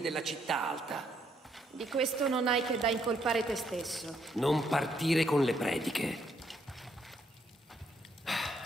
della città alta. Di questo non hai che da incolpare te stesso. Non partire con le prediche.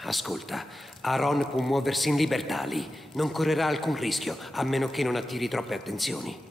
Ascolta, Aaron può muoversi in libertà lì. Non correrà alcun rischio, a meno che non attiri troppe attenzioni.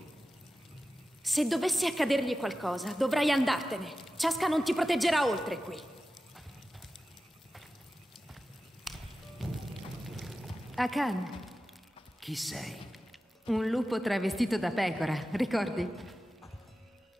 Se dovesse accadergli qualcosa, dovrai andartene. Ciasca non ti proteggerà oltre qui. Akan, Chi sei? Un lupo travestito da pecora, ricordi?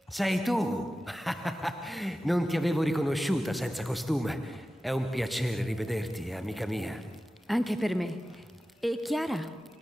Sei tu! non ti avevo riconosciuta senza costume. È un piacere rivederti, amica mia. Anche per me. E Chiara?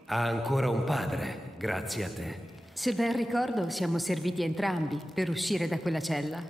Ha ancora un padre, grazie a te. Se ben ricordo, siamo serviti entrambi per uscire da quella cella.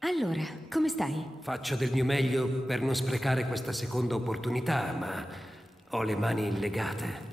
Allora, come stai? Faccio del mio meglio per non sprecare questa seconda opportunità, ma ho le mani legate.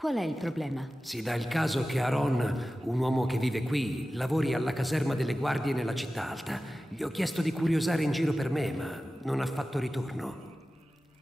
Qual è il problema? Si dà il caso che Aaron, un uomo che vive qui, lavori alla caserma delle guardie nella città alta. Gli ho chiesto di curiosare in giro per me, ma non ha fatto ritorno.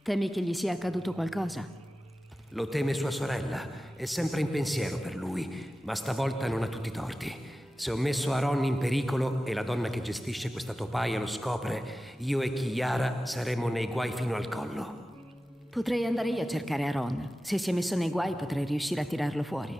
Temi che gli sia accaduto qualcosa? Lo teme sua sorella, è sempre in pensiero per lui, ma stavolta non ha tutti i torti. Se ho messo Aaron in pericolo e la donna che gestisce questa topaia lo scopre, io e Chiara saremo nei guai fino al collo. Potrei andare io a cercare Aaron. Se si è messo nei guai potrei riuscire a tirarlo fuori.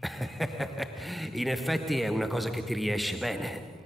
In effetti è una cosa che ti riesce bene.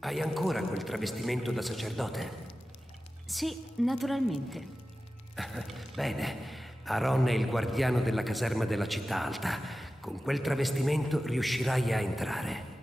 Hai ancora quel travestimento da sacerdote? Sì, naturalmente. Bene, Aaron è il guardiano della caserma della città alta. Con quel travestimento riuscirai a entrare.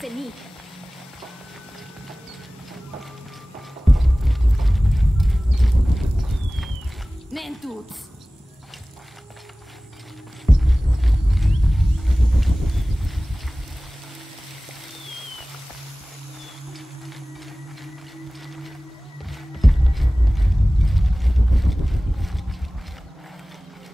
semilha. Mentuts.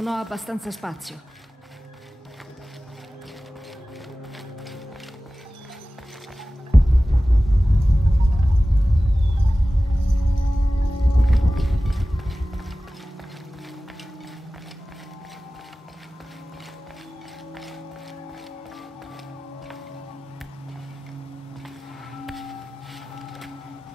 Non ho abbastanza spazio.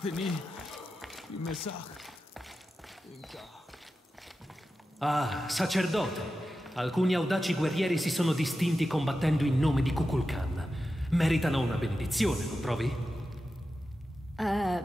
Ateni, il messaggio. Ah, sacerdote. Alcuni audaci guerrieri si sono distinti combattendo in nome di Kukulkan. Meritano una benedizione, non trovi? Eh,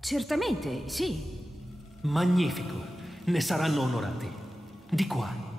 certamente, sì. Magnifico. Ne saranno onorati. Di qua.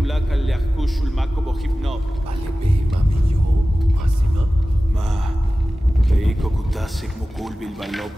kula kaliyaku shulmako bohipno. Alebe mami yo, asima. Ma, kai koko tasik mokul bilvalo.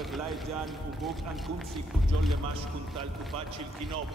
Azerbaidjan u bog ankunsi cu jolle mash kun tal cu bacil kinop.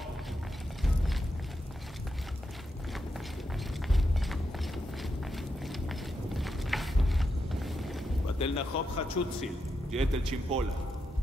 Batel nahop hachutsil, jetel chimpola.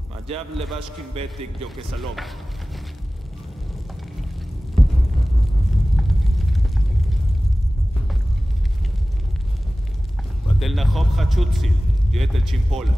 Majab lebashkin betik yo que saloma. Batel nahop hachutsil, Dieter Chimpola,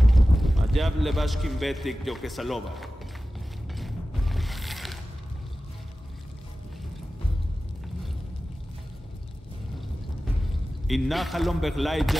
Mayab Lebashkin Betik Yokesalova. Inna Halom Beglaija.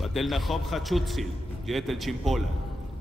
Batel Nahob Hachutsil, Dieter Chimpola,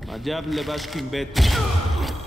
Mayab Lebashkin Betik.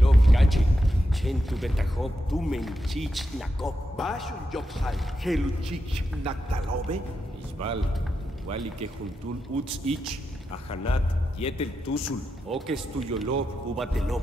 lov gachi, chentu betahop tumenchich nakop, bashun yophal, heluchich naktalobe. Isbal, wali que juntun uts ich, ahanat, yetel tusul, okes tuyolov, ubatelov.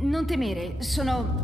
Non temere, sono...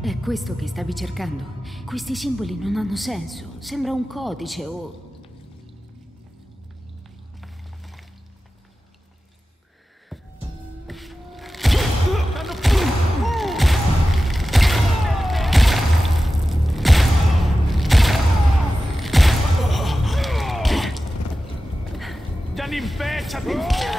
È questo che stavi cercando? Questi simboli non hanno senso. Sembra un codice o...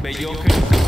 Meglio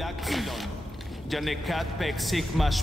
Laxilon. Janekat Pek Sigmash.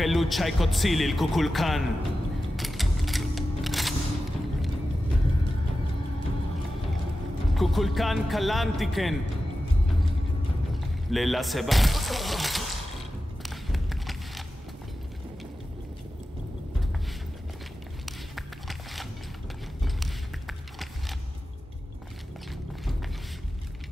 חלחלו צ'ייקוציל אל קוקולקן. קוקולקן קלנטיקן. כן. ללה סבא.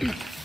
La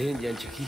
Aten, Yanchaki.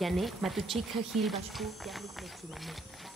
Yane, Matuchik, Hajil, Bashku, Yalik, Mexibanek.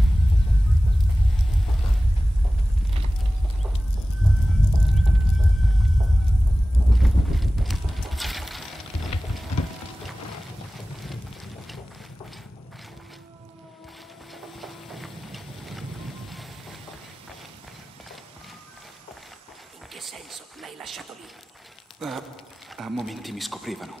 Mi scoprivano.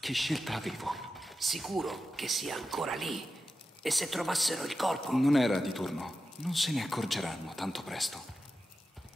Che scelta avevo? Sicuro che sia ancora lì. E se trovassero il corpo? Non era di turno. Non se ne accorgeranno tanto presto.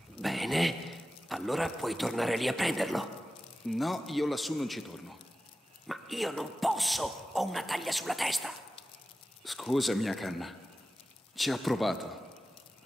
Bene, allora puoi tornare lì a prenderlo. No, io lassù non ci torno. Ma io non posso, ho una taglia sulla testa. Scusa, mia canna. Ci ho provato.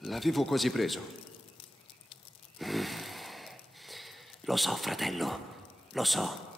L'avevo quasi preso. Lo so, fratello, lo so.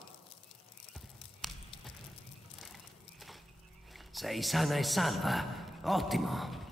Sei sana e salva. Ottimo.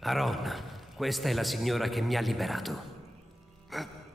Aaron, questa è la signora che mi ha liberato.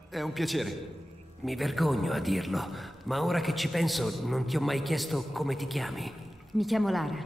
È un piacere. Mi vergogno a dirlo, ma ora che ci penso non ti ho mai chiesto come ti chiami. Mi chiamo Lara.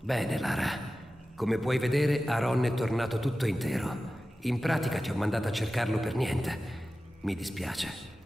Bene, Lara. Come puoi vedere, Aaron è tornato tutto intero. In pratica ti ho mandato a cercarlo per niente. Mi dispiace.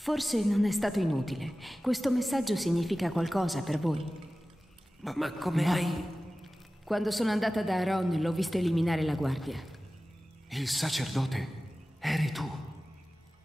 Forse non è stato inutile. Questo messaggio significa qualcosa per voi. Ma, ma come hai... Quando sono andata da Aaron l'ho visto eliminare la guardia. Il sacerdote eri tu.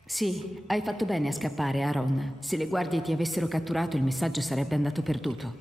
Sì, hai fatto bene a scappare, Aaron. Se le guardie ti avessero catturato il messaggio sarebbe andato perduto.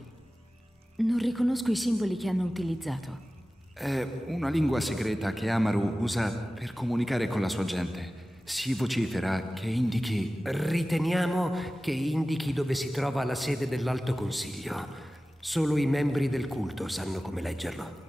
Non riconosco i simboli che hanno utilizzato. È una lingua segreta che Amaru usa per comunicare con la sua gente. Si vocifera che indichi... Riteniamo che indichi dove si trova la sede dell'Alto Consiglio. Solo i membri del culto sanno come leggerlo.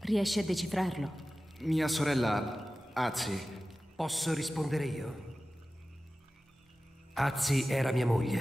Riesci a decifrarlo? Mia sorella, Azi, Posso rispondere io? Azi era mia moglie.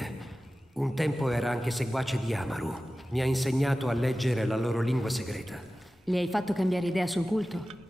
Un tempo era anche seguace di Amaru. Mi ha insegnato a leggere la loro lingua segreta. Le hai fatto cambiare idea sul culto?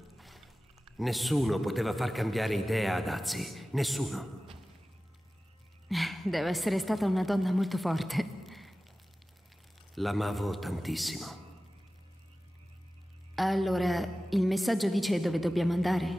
Nessuno poteva far cambiare idea ad Azi. Nessuno. Deve essere stata una donna molto forte. L'amavo tantissimo. Allora, il messaggio dice dove dobbiamo andare?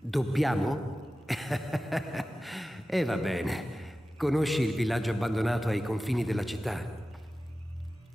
Dobbiamo? e va bene. Conosci il villaggio abbandonato ai confini della città?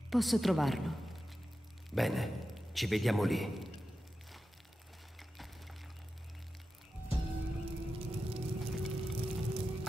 Posso trovarlo. Bene, ci vediamo lì.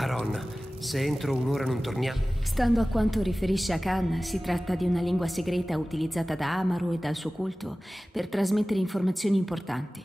Aron, se entro un'ora non torniamo... Stando a quanto riferisce a Khan, si tratta di una lingua segreta utilizzata da Amaru e dal suo culto per trasmettere informazioni importanti.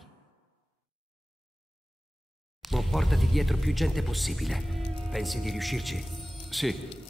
Ma portati dietro più gente possibile. Pensi di riuscirci? sì,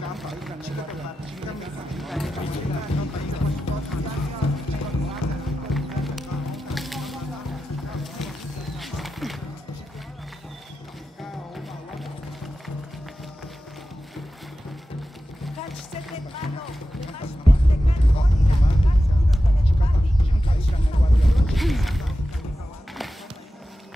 Cảm thấy rằng chúng ta cần phải tiến.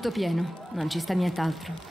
Tutto pieno, non ci sta nient'altro.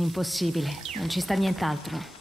Impossibile, non ci sta nient'altro.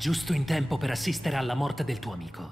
Giusto in tempo per assistere alla morte del tuo amico.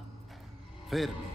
Fermi.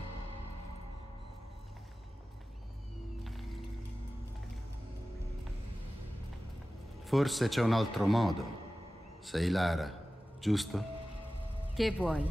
Forse c'è un altro modo. Sei Lara, giusto? Che vuoi?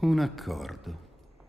Un accordo.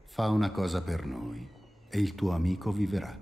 Fa una cosa per noi e il tuo amico viverà.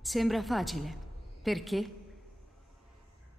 Sembra facile. Perché?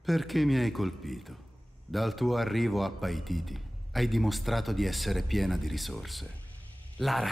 Perché mi hai colpito? Dal tuo arrivo a Paititi hai dimostrato di essere piena di risorse. Lara,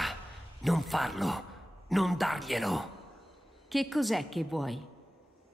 non farlo. Non darglielo. Che cos'è che vuoi?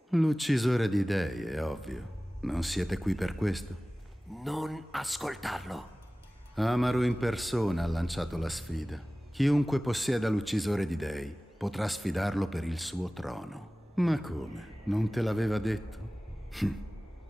L'uccisore di dei, è ovvio. Non siete qui per questo? Non ascoltarlo. Amaru in persona ha lanciato la sfida. Chiunque possieda l'uccisore di dei potrà sfidarlo per il suo trono. Ma come? Non te l'aveva detto? Hm,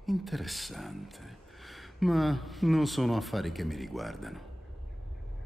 Interessante. Ma non sono affari che mi riguardano.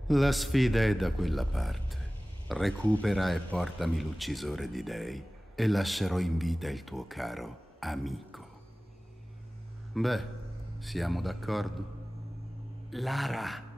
La sfida è da quella parte. Recupera e portami l'uccisore di dei e lascerò in vita il tuo caro amico. Beh, siamo d'accordo? Lara,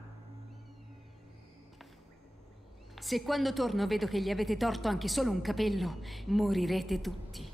Se quando torno vedo che gli avete torto anche solo un capello, morirete tutti.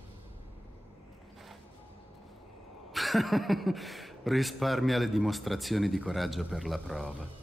Risparmia le dimostrazioni di coraggio per la prova.